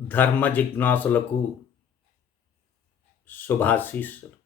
ధర్మ జిజ్ఞాసులకు శుభాశీస్సులు.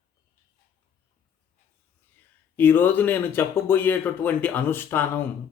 ఈరోజు నేను చెప్పబోయేటటువంటి అనుష్ఠానం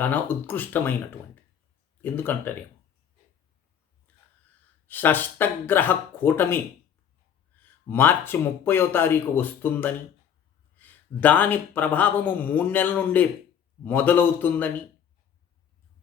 చాలా ఉత్కృష్టమైనటువంటి ఎందుకంటారేమో షష్టగ్రహ కూటమి మార్చి ముప్పయో తారీఖు వస్తుందని దాని ప్రభావము మూడు నెలల నుండే మొదలవుతుందని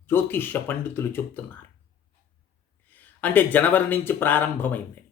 జ్యోతిష్య పండితులు చెప్తున్నారు. అంటే జనవరి నుంచి ప్రారంభమైందని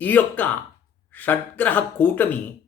ఈ యొక్క షడ్గ్రహ కూటమి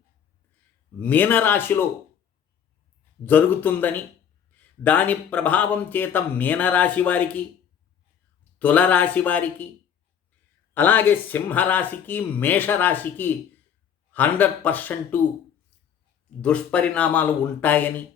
మీనరాశిలో జరుగుతుందని దాని ప్రభావం చేత మీనరాశి వారికి తులరాశి వారికి అలాగే సింహరాశికి మేషరాశికి హండ్రెడ్ పర్సెంటు దుష్పరిణామాలు ఉంటాయని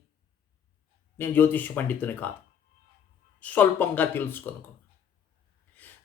నేను జ్యోతిష్య పండితుని కాదు. స్వల్పంగా తెలుసుకొనుకో.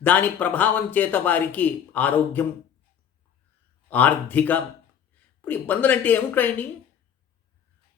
దాని ప్రభావం చేత వారికి ఆరోగ్యం ఆర్థిక ఇప్పుడు ఇబ్బందులు అంటే ఏమిటాయండి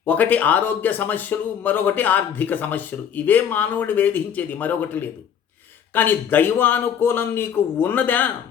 ఒకటి ఆరోగ్య సమస్యలు మరొకటి ఆర్థిక సమస్యలు. ఇవే మానవుడు వేధించేది మరొకటి లేదు. కానీ దైవానుకూలం నీకు ఉన్నదా?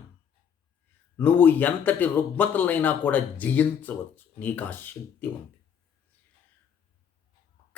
నువ్వు ఎంతటి రుగ్మతలైనా కూడా జయించవచ్చు. నీకు ఆ శక్తి ఉంది.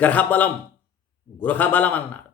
గ్రహబలం గృహబలం అన్నాడు.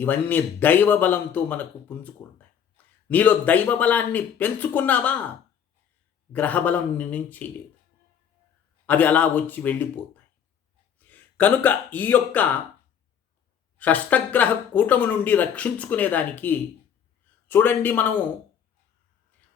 ఇవన్నీ దైవ బలంతో మనకు పుంజుకుంటాయి. నీలో దైవ బలాన్ని పెంచుకున్నావా? గ్రహబలం నుంచి లేదు. అవి అలా వచ్చి వెళ్ళిపోతాయి. కనుక ఈ యొక్క షష్టగ్రహ కూటము నుండి రక్షించుకునేదానికి చూడండి మనము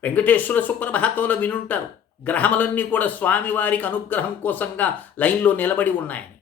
వెంకటేశ్వర సుప్రభాతంలో వినుంటారు. గ్రహములన్నీ కూడా స్వామివారికి అనుగ్రహం కోసంగా లైన్లో నిలబడి ఉన్నాయని.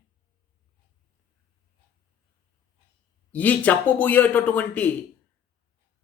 ఈ చెప్పబోయేటటువంటి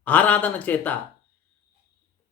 ఆరాధన చేత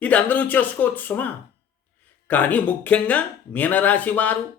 ఇది అందరూ చేసుకోవచ్చు సుమా. కానీ ముఖ్యంగా మీనరాశి వారు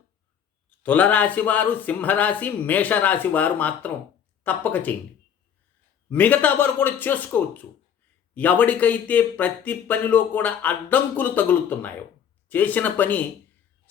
తులరాశి వారు సింహరాశి మేషరాశి వారు మాత్రం తప్పక చేయండి. మిగతా వారు కూడా చేసుకోవచ్చు. ఎవడికైతే ప్రతి పనిలో కూడా అడ్డంకులు తగులుతున్నాయో చేసిన పని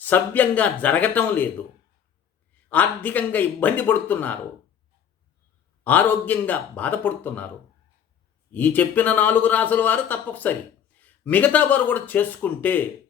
సవ్యంగా జరగటం లేదు ఆర్థికంగా ఇబ్బంది పడుతున్నారు ఆరోగ్యంగా బాధపడుతున్నారు. ఈ చెప్పిన నాలుగు రాసుల వారు తప్పనిసరి. మిగతా వారు కూడా చేసుకుంటే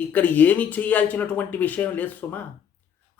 ఇక్కడ ఏమి చేయాల్సినటువంటి విషయం లేదు సుమా.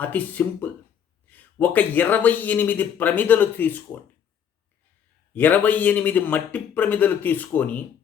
అతి సింపుల్. ఒక ఇరవై ఎనిమిది ప్రమిదలు తీసుకోండి. ఇరవై ఎనిమిది మట్టి ప్రమిదలు తీసుకొని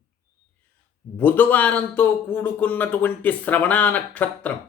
బుధవారంతో కూడుకున్నటువంటి శ్రవణ నక్షత్రం.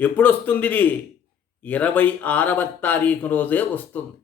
ఎప్పుడొస్తుంది ఇది? ఇరవై ఆరవ తారీఖు రోజే వస్తుంది.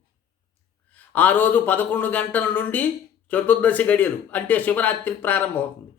ఆ రోజు పదకొండు గంటల నుండి చతుర్దశి గడియలు అంటే శివరాత్రి ప్రారంభమవుతుంది.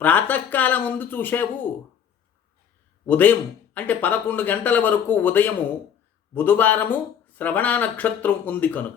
ప్రాతకాలం ముందు చూసావు ఉదయం అంటే పదకొండు గంటల వరకు ఉదయము బుధవారము శ్రవణ నక్షత్రం ఉంది కనుక.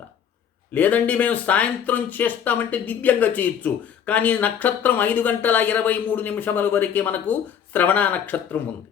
లేదండి మేము సాయంత్రం చేస్తామంటే దివ్యంగా చేయొచ్చు. కానీ నక్షత్రం ఐదు గంటల ఇరవై మూడు నిమిషముల వరకే మనకు శ్రవణ నక్షత్రం ఉంది.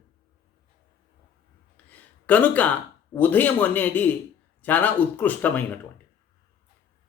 కనుక ఉదయం అనేది చాలా ఉత్కృష్టమైనటువంటి.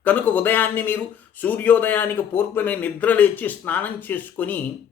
కనుక ఉదయాన్నే మీరు సూర్యోదయానికి పూర్వమే నిద్రలేచి స్నానం చేసుకొని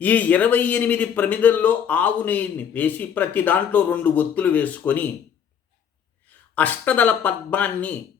ఈ ఇరవై ఎనిమిది ప్రమిదల్లో ఆవు నెయ్యిని వేసి ప్రతి దాంట్లో రెండు ఒత్తులు వేసుకొని అష్టదల పద్మాన్ని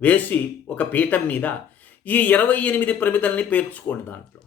వేసి ఒక పీఠం మీద ఈ ఇరవై ఎనిమిది ప్రమిదల్ని పేర్చుకోండి దాంట్లో.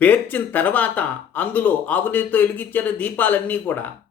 పేర్చిన తర్వాత అందులో ఆవునేతో వెలిగించిన దీపాలన్నీ కూడా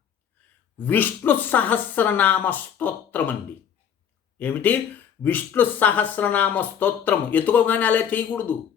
విష్ణు సహస్రనామ స్తోత్రం అండి ఏమిటి? విష్ణు సహస్రనామ స్తోత్రము. ఎత్తుకోగానే అలా చేయకూడదు.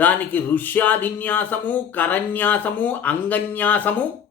దానికి ఋష్యాధిన్యాసము కరన్యాసము అంగన్యాసము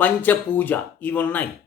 పంచపూజ ఇవి ఉన్నాయి.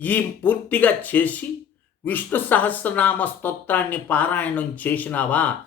ఈ పూర్తిగా చేసి విష్ణు సహస్రనామ స్తోత్రాన్ని పారాయణం చేసినావా?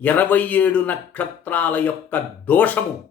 ఇరవై ఏడు నక్షత్రాల యొక్క దోషము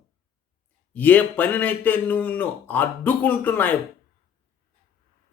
ఏ పనినైతే నువ్వు అడ్డుకుంటున్నాయో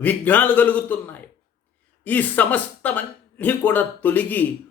విఘ్నాలు కలుగుతున్నాయి. ఈ సమస్తమన్నీ కూడా తొలగి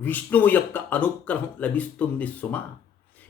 విష్ణువు యొక్క అనుగ్రహం లభిస్తుంది సుమ.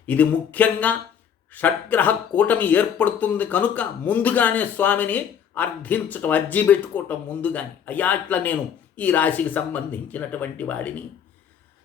ఇది ముఖ్యంగా షడ్గ్రహ కూటమి ఏర్పడుతుంది కనుక ముందుగానే స్వామిని అర్థించటం అర్జీ పెట్టుకోవటం ముందుగానే. అయ్యా అట్లా నేను ఈ రాశికి సంబంధించినటువంటి వాడిని.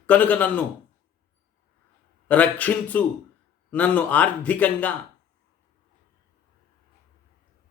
కనుక నన్ను రక్షించు నన్ను ఆర్థికంగా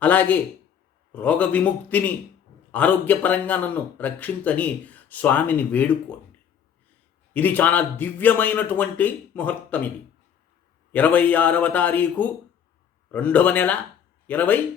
అలాగే రోగ విముక్తిని ఆరోగ్యపరంగా నన్ను రక్షించని స్వామిని వేడుకోండి. ఇది చాలా దివ్యమైనటువంటి ముహూర్తం ఇది. ఇరవై ఆరవ తారీఖు రెండవ నెల ఇరవై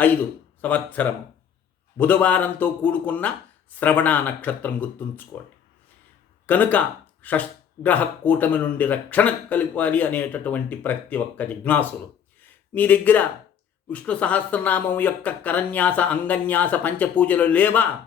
ఐదు సంవత్సరము బుధవారంతో కూడుకున్న శ్రవణ నక్షత్రం గుర్తుంచుకోండి. కనుక షష్గ్రహ కూటమి నుండి రక్షణ కలిపాలి అనేటటువంటి ప్రతి ఒక్క జిజ్ఞాసులు మీ దగ్గర విష్ణు సహస్రనామం యొక్క కరన్యాస అంగన్యాస పంచపూజలు లేవా?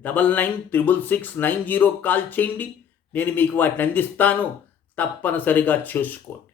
Double nine triple six nine zero call చేయండి. నేను మీకు వాటిని అందిస్తాను. తప్పనిసరిగా చేసుకోండి.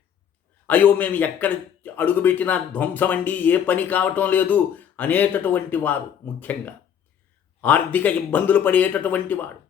అయ్యో మేము ఎక్కడ అడుగుపెట్టినా ధ్వంసమండి ఏ పని కావటం లేదు అనేటటువంటి వారు ముఖ్యంగా. ఆర్థిక ఇబ్బందులు పడేటటువంటి వాడు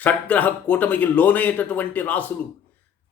షడ్గ్రహ కూటమికి లోనయ్యేటటువంటి రాసులు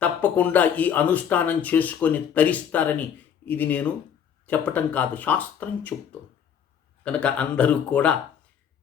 తప్పకుండా ఈ అనుష్ఠానం చేసుకొని తరిస్తారని ఇది నేను చెప్పటం కాదు శాస్త్రం చెప్తుంది కనుక అందరూ కూడా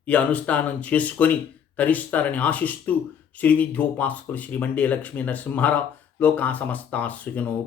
ఈ అనుష్ఠానం చేసుకొని తరిస్తారని ఆశిస్తూ శ్రీ విద్యోపాసకులు శ్రీ మండే లక్ష్మీ నరసింహారావు లోకా సమస్తా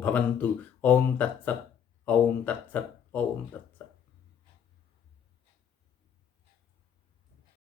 భవంతు. ఓం తత్సత్ ఓం తత్సత్ ఓం తత్సత్.